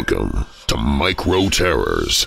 Welcome to Micro Terrors.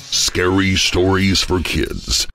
Scary stories for kids.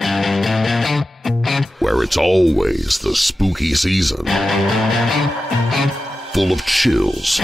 Where it's always the spooky season. Full of chills,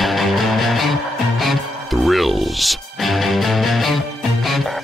thrills,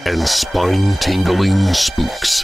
and spine-tingling spooks.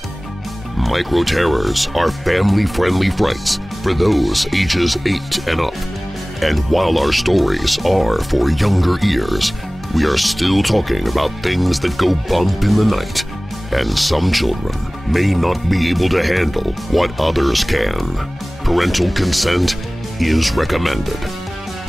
Micro Terrors are family-friendly frights for those ages 8 and up. And while our stories are for younger ears, we are still talking about things that go bump in the night, and some children may not be able to handle what others can. Parental consent is recommended.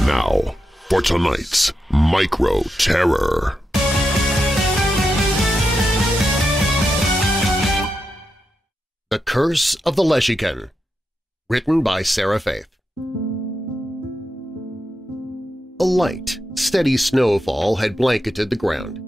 Now, for tonight's Micro Terror. The Curse of the Leshyken Written by Sarah Faith A light, steady snowfall had blanketed the ground.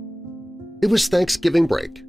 It was Thanksgiving break.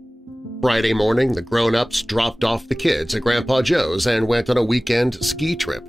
Friday morning, the grown-ups dropped off the kids at Grandpa Joe's and went on a weekend ski trip.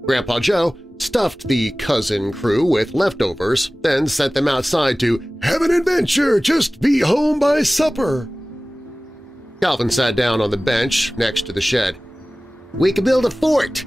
Grandpa Joe stuffed the cousin crew with leftovers, then sent them outside to have an adventure, just be home by supper. Calvin sat down on the bench next to the shed. We could build a fort.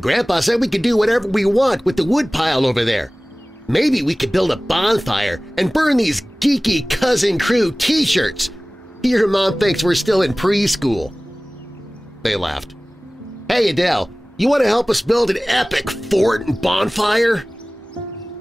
Grandpa said we could do whatever we want with the wood pile over there. Maybe we could build a bonfire and burn these geeky cousin crew t-shirts. Your mom thinks we're still in preschool. They laughed. Hey, Adele, you want to help us build an epic fort and bonfire?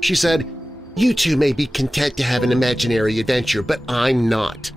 She said, You two may be content to have an imaginary adventure, but I'm not.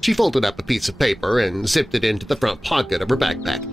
She folded up a piece of paper and zipped it into the front pocket of her backpack.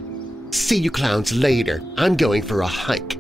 See you clowns later. I'm going for a hike.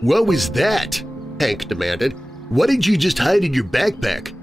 What was that? Hank demanded. What did you just hide in your backpack?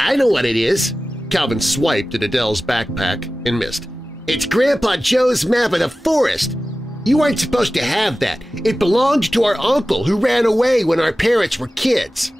I know what it is. Calvin swiped at Adele's backpack and missed. It's Grandpa Joe's map of the forest. You aren't supposed to have that. It belonged to our uncle who ran away when our parents were kids.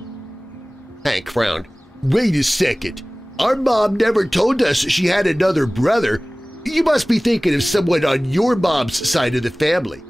Hank frowned. Wait a second. Our mom never told us she had another brother. You must be thinking of someone on your mom's side of the family.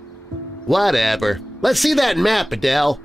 Whatever. Let's see that map, Adele.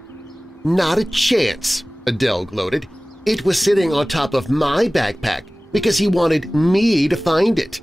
Not a chance, Adele gloated. It was sitting on top of my backpack because he wanted me to find it.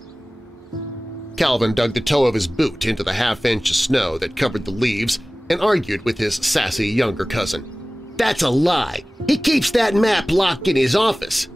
Calvin dug the toe of his boot into the half-inch of snow that covered the leaves and argued with his sassy younger cousin. That's a lie. He keeps that map locked in his office.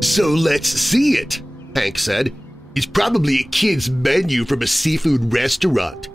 So let's see it, Hank said. It's probably a kid's menu from a seafood restaurant.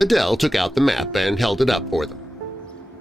Adele took out the map and held it up for them.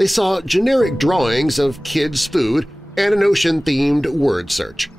They saw generic drawings of kids' food and an ocean-themed word search.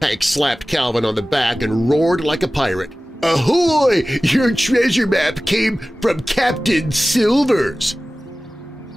Hank slapped Calvin on the back and roared like a pirate. Ahoy! Your treasure map came from Captain Silvers!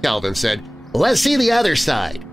Calvin said, Let's see the other side.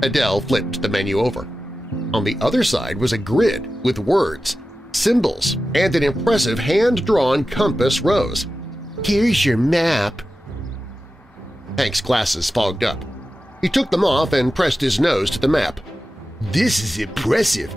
Adele flipped the menu over. On the other side was a grid with words, symbols, and an impressive hand-drawn compass rose. Here's your map. Hank's glasses fogged up. He took them off and pressed his nose to the map. This is impressive.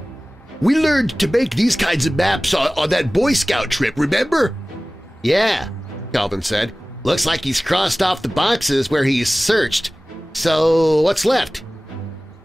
We learned to make these kinds of maps on, on that Boy Scout trip, remember? Yeah, Calvin said. Looks like he's crossed off the boxes where he's searched. So what's left?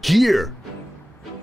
Here.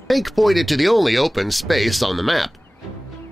Hank pointed to the only open space on the map.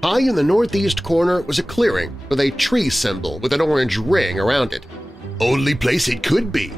High in the northeast corner was a clearing with a tree symbol with an orange ring around it. Only place it could be.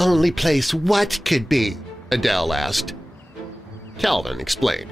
Only place what could be? Adele asked. Calvin explained.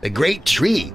The great tree.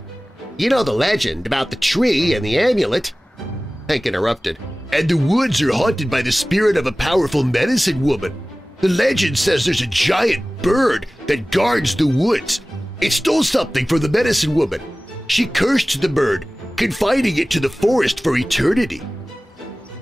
You know the legend about the tree and the amulet. Hank interrupted. And the woods are haunted by the spirit of a powerful medicine woman. The legend says there's a giant bird that guards the woods. It stole something from the medicine woman. She cursed the bird, confining it to the forest for eternity.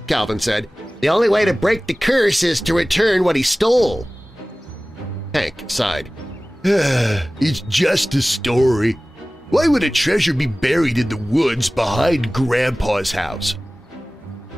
Calvin said, The only way to break the curse is to return what he stole. Hank sighed. it's just a story. Why would a treasure be buried in the woods behind Grandpa's house?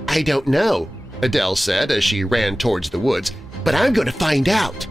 I don't know, Adele said as she ran towards the woods, but I'm going to find out.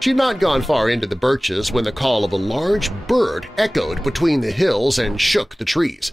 She'd not gone far into the birches when the call of a large bird echoed between the hills and shook the trees.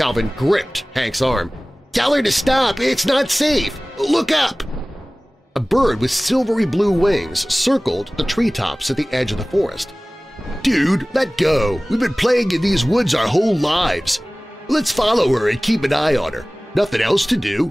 Calvin gripped Hank's arm. Tell her to stop! It's not safe! Look up! A bird with silvery blue wings circled the treetops at the edge of the forest. Dude, let go! We've been playing in these woods our whole lives. Let's follow her and keep an eye on her. Nothing else to do.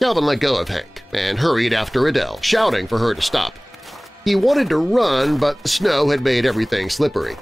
Calvin let go of Hank and hurried after Adele, shouting for her to stop. He wanted to run, but the snow had made everything slippery.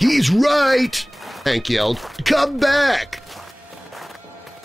He's right! Hank yelled. Come back!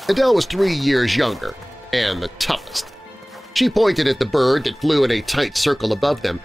Adele was three years younger and the toughest. She pointed at the bird that flew in a tight circle above them.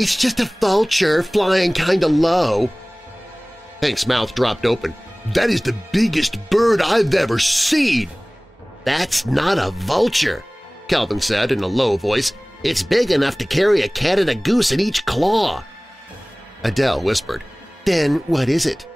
It's just a vulture flying kinda low. Hank's mouth dropped open. That is the biggest bird I've ever seen! That's not a vulture, Calvin said in a low voice. It's big enough to carry a cat and a goose in each claw. Adele whispered. Then what is it?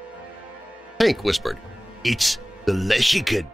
Hank whispered. It's the Leshyken.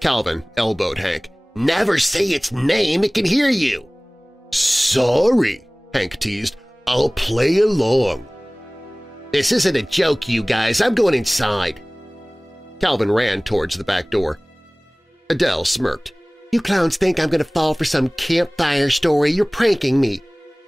Calvin elbowed Hank. Never say its name, it can hear you. Sorry, Hank teased. I'll play along. This isn't a joke, you guys. I'm going inside. Calvin ran towards the back door. Adele smirked. You clowns think I'm going to fall for some campfire story. You're pranking me.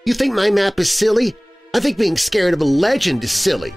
You think my map is silly? I think being scared of a legend is silly.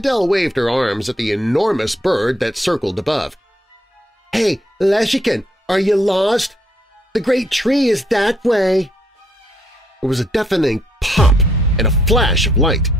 Adele waved her arms at the enormous bird that circled above. Hey, Leshyken, are you lost? The great tree is that way. There was a deafening pop and a flash of light.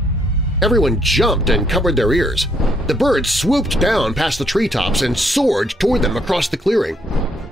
Everyone jumped and covered their ears. The bird swooped down past the treetops and soared toward them across the clearing.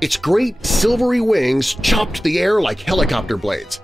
Its great silvery wings chopped the air like helicopter blades.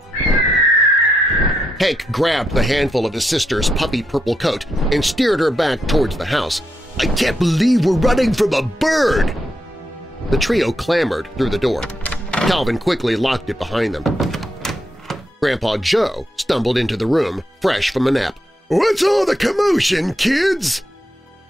Hank grabbed the handful of his sister's puppy purple coat and steered her back towards the house. I can't believe we're running from a bird! The trio clambered through the door. Calvin quickly locked it behind them. Grandpa Joe stumbled into the room, fresh from a nap. What's all the commotion, kids?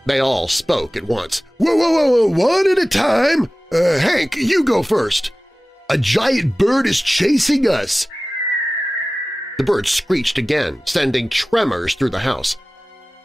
They all spoke at once. Whoa, whoa, whoa, whoa, one at a time! Uh, Hank, you go first. A giant bird is chasing us! The bird screeched again, sending tremors through the house.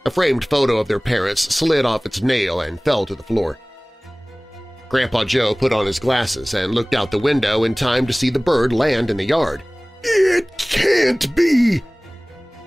A framed photo of their parents slid off its nail and fell to the floor. Grandpa Joe put on his glasses and looked out the window in time to see the bird land in the yard. It can't be!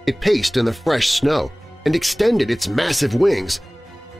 It paced in the fresh snow and extended its massive wings.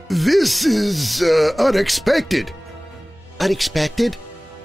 This is uh, unexpected. Unexpected?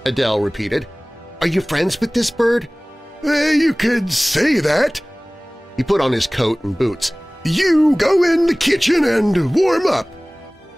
Adele repeated. Are you friends with this bird? Uh, you could say that. He put on his coat and boots. You go in the kitchen and warm up.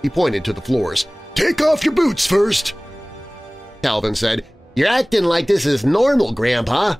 He pointed to the floors. Take off your boots first. Calvin said, You're acting like this is normal, Grandpa.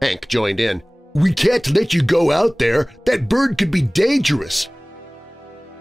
Hank joined in. We can't let you go out there. That bird could be dangerous.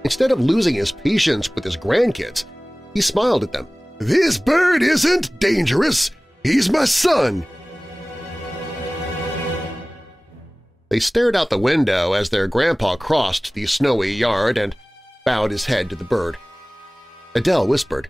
Instead of losing his patience with his grandkids, he smiled at them. This bird isn't dangerous. He's my son. They stared out the window as their grandpa crossed the snowy yard and bowed his head to the bird. Adele whispered,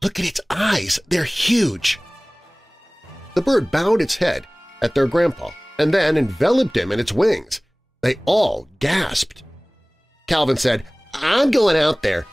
Look at its eyes! They're huge! The bird bowed its head at their grandpa and then enveloped him in its wings. They all gasped. Calvin said, I'm going out there.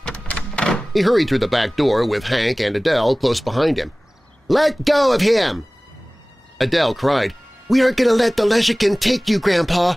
He hurried through the back door with Hank and Adele close behind him. Let go of him! Adele cried, We aren't going to let the Leshyken take you, Grandpa!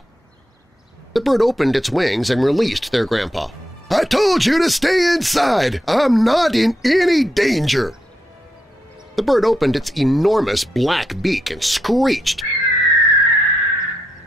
The bird opened its wings and released their grandpa. I told you to stay inside! I'm not in any danger! The bird opened its enormous black beak and screeched.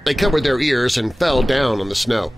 They covered their ears and fell down on the snow.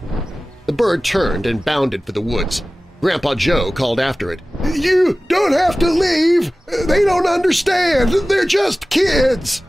The bird turned and bounded for the woods. Grandpa Joe called after it. You don't have to leave! They don't understand! They're just kids!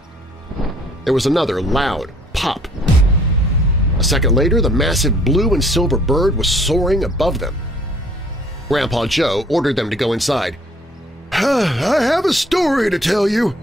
There was another loud pop. A second later, the massive blue and silver bird was soaring above them. Grandpa Joe ordered them to go inside. I have a story to tell you.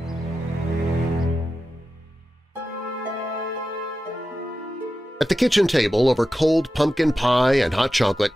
At the kitchen table over cold pumpkin pie and hot chocolate,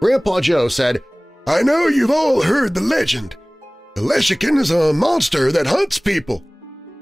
Grandpa Joe said, I know you've all heard the legend. The Leshyken is a monster that hunts people.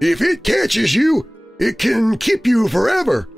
If it catches you, it can keep you forever.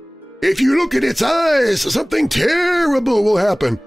If you look at its eyes, something terrible will happen.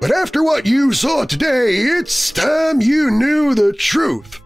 but after what you saw today, it's time you knew the truth.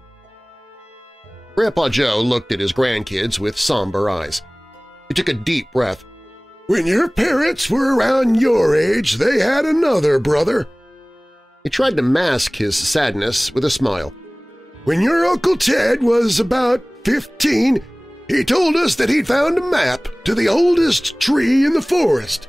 Grandpa Joe looked at his grandkids with somber eyes. He took a deep breath. When your parents were around your age, they had another brother. He tried to mask his sadness with a smile. When your Uncle Ted was about 15, he told us that he'd found a map to the oldest tree in the forest.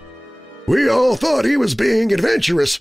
We all thought he was being adventurous.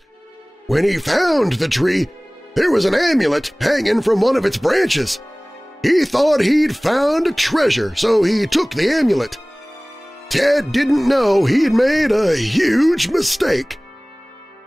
When he found the tree, there was an amulet hanging from one of its branches. He thought he'd found a treasure, so he took the amulet. Ted didn't know he'd made a huge mistake.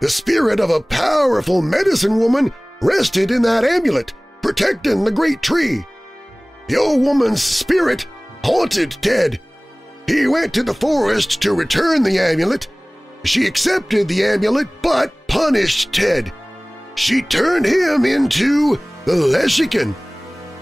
The spirit of a powerful medicine woman rested in that amulet, protecting the great tree. The old woman's spirit haunted Ted. He went to the forest to return the amulet. She accepted the amulet but punished Ted. She turned him into the Leshyken,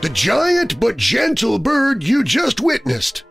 the giant but gentle bird you just witnessed.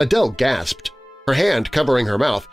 Adele gasped, her hand covering her mouth.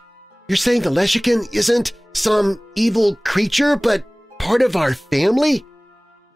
You're saying the Leshyken isn't some evil creature but part of our family?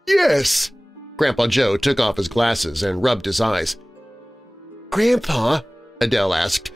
Yes. Grandpa Joe took off his glasses and rubbed his eyes. Grandpa, Adele asked,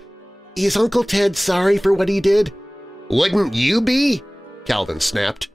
is Uncle Ted sorry for what he did? Wouldn't you be? Calvin snapped.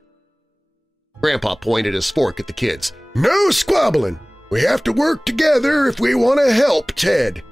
Grandpa pointed his fork at the kids. No squabbling! We have to work together if we want to help Ted.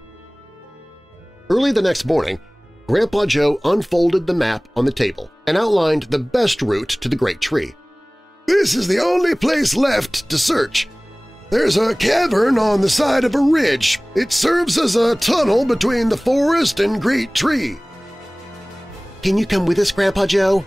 Early the next morning, Grandpa Joe unfolded the map on the table and outlined the best route to the Great Tree. This is the only place left to search. There's a cavern on the side of a ridge. It serves as a tunnel between the forest and Great Tree. Can you come with us, Grandpa Joe?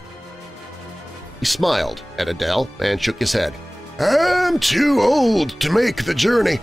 He smiled at Adele and shook his head. I'm too old to make the journey.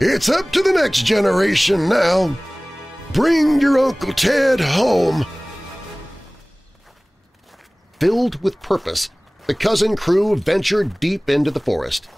It's up to the next generation now. Bring your Uncle Ted home. Filled with purpose, the cousin crew ventured deep into the forest.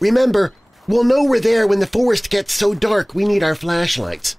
Remember, we'll know we're there when the forest gets so dark we need our flashlights.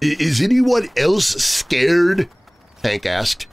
Is anyone else scared? Hank asked.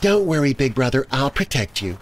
Don't worry, Big Brother, I'll protect you.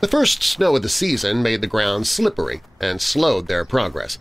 The first snow of the season made the ground slippery and slowed their progress.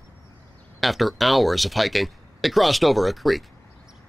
After hours of hiking, they crossed over a creek.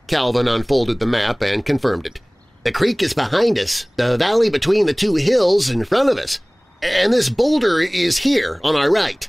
Calvin unfolded the map and confirmed it. The creek is behind us, the valley between the two hills in front of us, and this boulder is here on our right.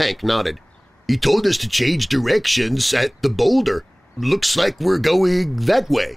Hank nodded. He told us to change directions at the boulder. Looks like we're going that way.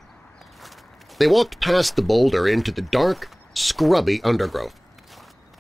They walked past the boulder into the dark, scrubby undergrowth.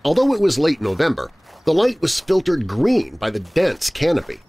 Although it was late November, the light was filtered green by the dense canopy.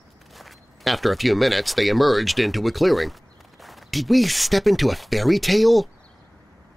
After a few minutes, they emerged into a clearing. Did we step into a fairy tale?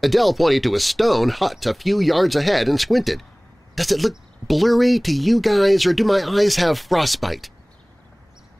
Adele pointed to a stone hut a few yards ahead and squinted. Does it look blurry to you guys, or do my eyes have frostbite?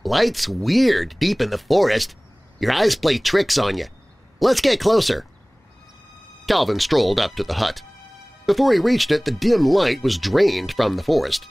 Light's weird deep in the forest. Your eyes play tricks on you. Let's get closer. Calvin strolled up to the hut. Before he reached it, the dim light was drained from the forest.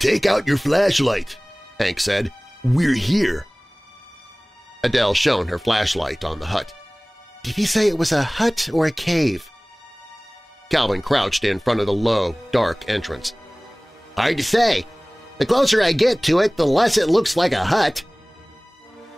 Take out your flashlight, Hank said. We're here. Adele shone her flashlight on the hut. Did he say it was a hut or a cave? Calvin crouched in front of the low, dark entrance. Hard to say. The closer I get to it, the less it looks like a hut.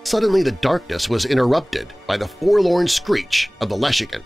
Suddenly the darkness was interrupted by the forlorn screech of the Leshyken.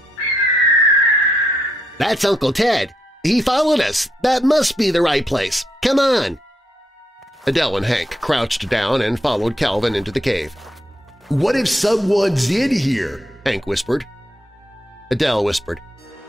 That's Uncle Ted. He followed us. That must be the right place. Come on. Adele and Hank crouched down and followed Calvin into the cave. What if someone's in here? Hank whispered. Adele whispered,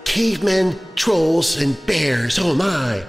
Cavemen, trolls, and bears, oh my!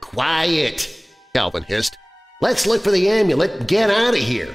Quiet, Calvin hissed. Let's look for the amulet and get out of here.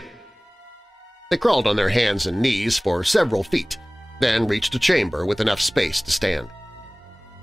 They crawled on their hands and knees for several feet, then reached a chamber with enough space to stand.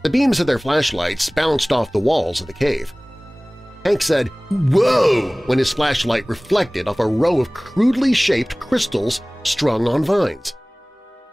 The beams of their flashlights bounced off the walls of the cave. Hank said, Whoa! when his flashlight reflected off a row of crudely shaped crystals strung on vines.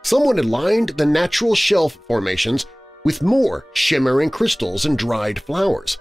Someone had lined the natural shelf formations with more shimmering crystals and dried flowers.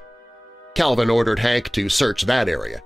Calvin ordered Hank to search that area.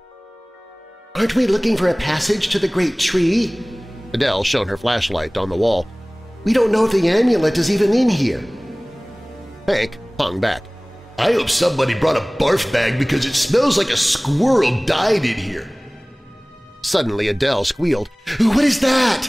Aren't we looking for a passage to the great tree? Adele shone her flashlight on the wall. We don't know if the amulet is even in here. Hank hung back. I hope somebody brought a barf bag because it smells like a squirrel died in here. Suddenly Adele squealed. What is that?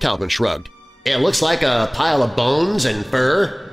Calvin shrugged. It looks like a pile of bones and fur.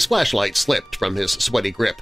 His flashlight slipped from his sweaty grip.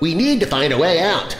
We need to find a way out.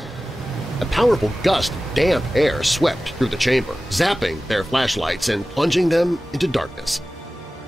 A powerful gust of damp air swept through the chamber, zapping their flashlights and plunging them into darkness.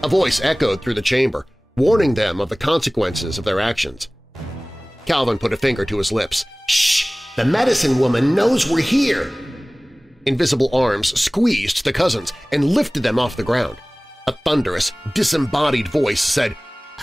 A voice echoed through the chamber, warning them of the consequences of their actions. Calvin put a finger to his lips. Shh! The medicine woman knows we're here! Invisible arms squeezed the cousins and lifted them off the ground. A thunderous, disembodied voice said,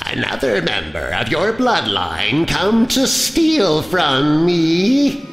Another member of your bloodline come to steal from me.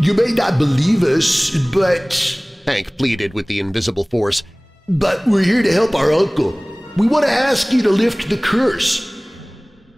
You may not believe us, but… Hank pleaded with the invisible force. But we're here to help our uncle. We want to ask you to lift the curse.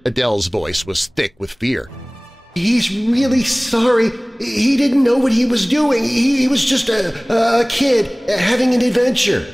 Adele's voice was thick with fear. He's really sorry. He didn't know what he was doing. He was just a, a kid having an adventure.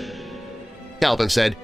Calvin said,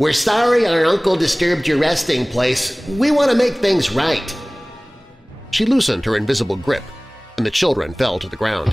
We're sorry our uncle disturbed your resting place. We want to make things right. She loosened her invisible grip, and the children fell to the ground.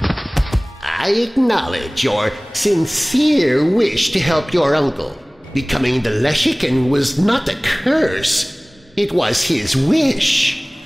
I acknowledge your sincere wish to help your uncle. Becoming the Leshyken was not a curse. It was his wish.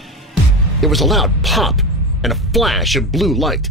There was a loud pop and a flash of blue light.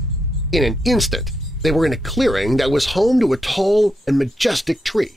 In an instant, they were in a clearing that was home to a tall and majestic tree.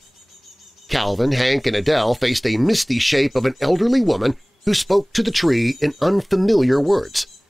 Calvin, Hank, and Adele faced a misty shape of an elderly woman who spoke to the tree in unfamiliar words.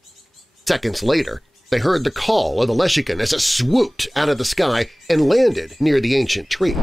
Seconds later, they heard the call of the Leshyken as it swooped out of the sky and landed near the ancient tree.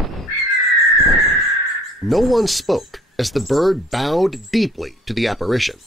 No one spoke as the bird bowed deeply to the apparition.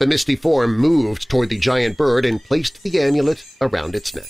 The misty form moved toward the giant bird and placed the amulet around its neck.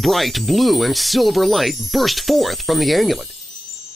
Bright blue and silver light burst forth from the amulet.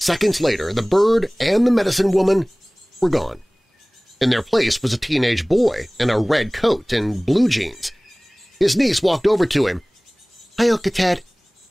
Seconds later, the bird and the medicine woman were gone. In their place was a teenage boy in a red coat and blue jeans. His niece walked over to him. Hi, Uncle Ted.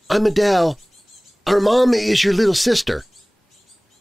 I'm Adele. Our mom is your little sister.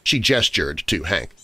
She gestured to Hank.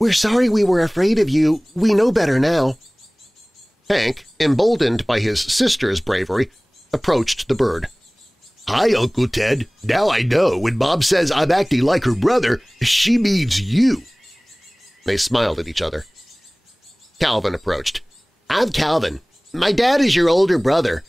We're sorry we were afraid of you. We know better now. Hank, emboldened by his sister's bravery, approached the bird. Hi, Uncle Ted. Now I know when Mom says I'm acting like her brother, she means you. They smiled at each other. Calvin approached. I'm Calvin. My dad is your older brother.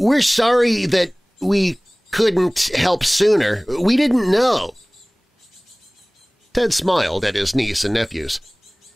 We're sorry that we couldn't help sooner. We didn't know. Ted smiled at his niece and nephews.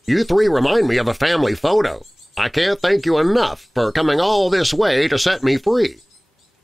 You three remind me of a family photo. I can't thank you enough for coming all this way to set me free.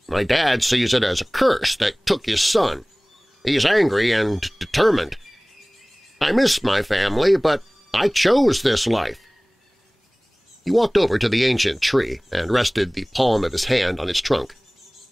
My dad sees it as a curse that took his son. He's angry and determined. I miss my family, but I chose this life. He walked over to the ancient tree and rested the palm of his hand on its trunk.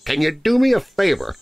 Can you do me a favor?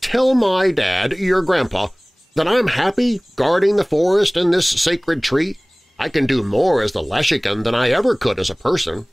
Tell my dad, your grandpa, that I'm happy guarding the forest and this sacred tree. I can do more as the Leshyken than I ever could as a person.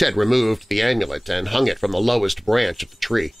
Ted removed the amulet and hung it from the lowest branch of the tree.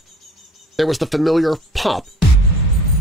There was the familiar pop,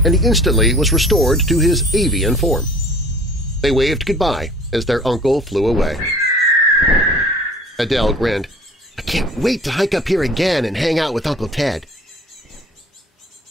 and he instantly was restored to his avian form. They waved goodbye as their uncle flew away. Adele grinned. I can't wait to hike up here again and hang out with Uncle Ted.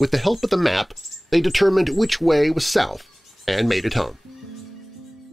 With the help of the map, they determined which way was south and made it home.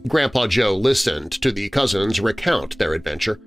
Grandpa Joe listened to the cousins recount their adventure.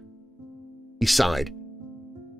He sighed.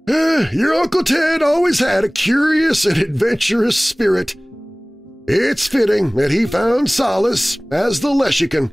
Eh, your Uncle Ted always had a curious and adventurous spirit. It's fitting that he found solace as the Leshyken,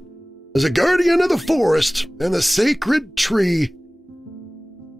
as a guardian of the forest and the sacred tree.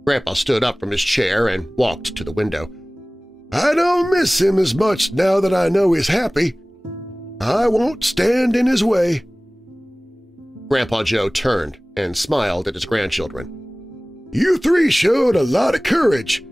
Grandpa stood up from his chair and walked to the window. I don't miss him as much now that I know he's happy. I won't stand in his way. Grandpa Joe turned and smiled at his grandchildren. You three showed a lot of courage.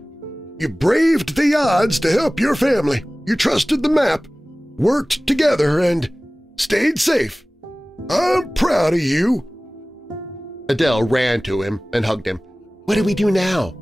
You braved the odds to help your family. You trusted the map, worked together, and stayed safe. I'm proud of you. Adele ran to him and hugged him. What do we do now?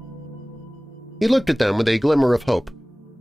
He looked at them with a glimmer of hope.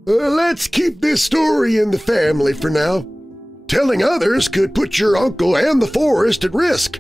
Uh, let's keep this story in the family for now. Telling others could put your uncle and the forest at risk.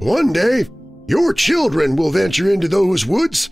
One day, your children will venture into those woods,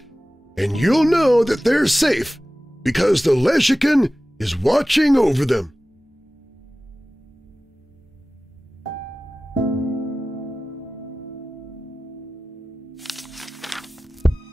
and you'll know that they're safe because the Leshyken is watching over them.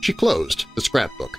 She closed the scrapbook.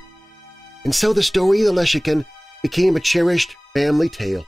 And so the story of the Leshyken became a cherished family tale,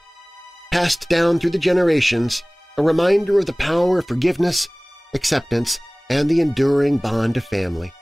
passed down through the generations, a reminder of the power of forgiveness, acceptance, and the enduring bond of family.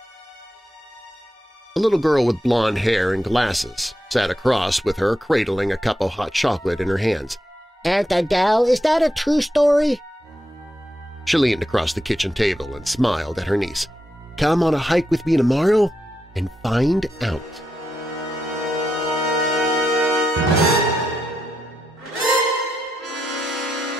A little girl with blonde hair and glasses sat across with her cradling a cup of hot chocolate in her hands. Aunt Adele, is that a true story? She leaned across the kitchen table and smiled at her niece. Come on a hike with me tomorrow and find out.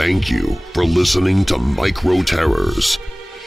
Thank you for listening to Micro Terrors.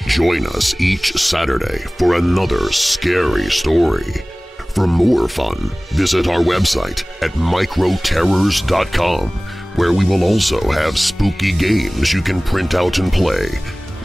Join us each Saturday for another scary story. For more fun, visit our website at microterrors.com, where we will also have spooky games you can print out and play,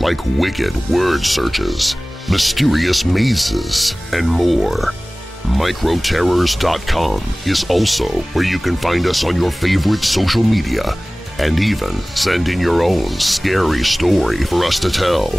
like wicked word searches, mysterious mazes, and more. Microterrors.com is also where you can find us on your favorite social media and even send in your own scary story for us to tell.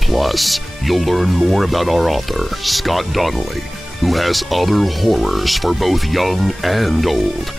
Plus, you'll learn more about our author, Scott Donnelly, who has other horrors for both young and old.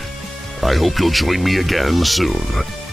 I hope you'll join me again soon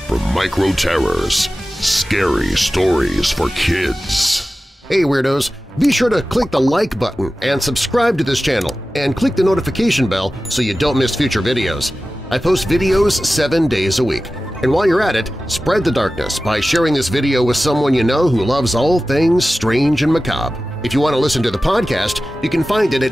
for Micro Terrors, Scary Stories for Kids. Hey Weirdos! Be sure to click the like button and subscribe to this channel and click the notification bell so you don't miss future videos. I post videos seven days a week. And while you're at it, spread the darkness by sharing this video with someone you know who loves all things strange and macabre. If you want to listen to the podcast, you can find it at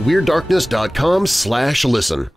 WeirdDarkness.com listen.